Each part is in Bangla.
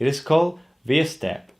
It is called V-step.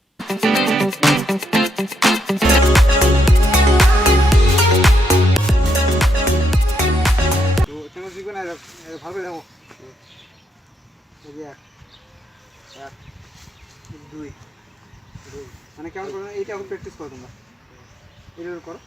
তো কেন শিখবে না এরকম, এ, ভালো করে দেখো এই যে এক এক দুই দুই মানে কেমন করো এইটা এখন প্র্যাকটিস করো তোমরা এইটা করো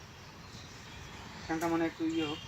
ফ্যানটা মানে একটু ইয়ে হোক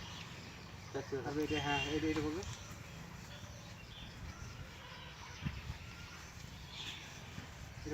তারপরে এটা হ্যাঁ এটা এটা করবে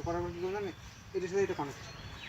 করার পর কী করবে জানে এটার সাথে এটা কানেক্ট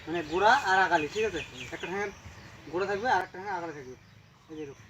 মানে গোড়া আর আগালি ঠিক আছে? একটা ঠ্যাঙের গোড়া থাকবে আর একটা ঠ্যাঙে আগালি থাকবে। এই যে এরকম।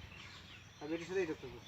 আর এটার সাথে এটা করবে।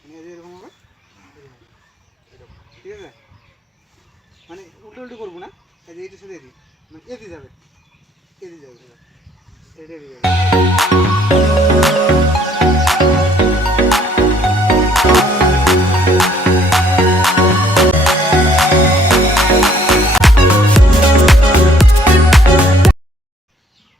মানে এই যে এরকম হবে ঠিক আছে? মানে উল্টো উল্টো করব না। এই যে এটার সাথে এদি মানে এদি যাবে। এদি যাবে। এটা এদি যাবে।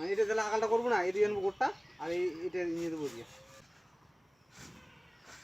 মানে এটা তাহলে আগালটা করব না এদিকে আনব গোটটা আর এই এটা নিয়ে দেবো দিয়ে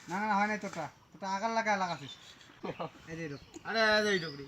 না না না হয় নাই তোরটা। তোরটা আগাল লাগা লাগাছিস। আরে এই ডুগরি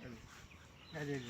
এই।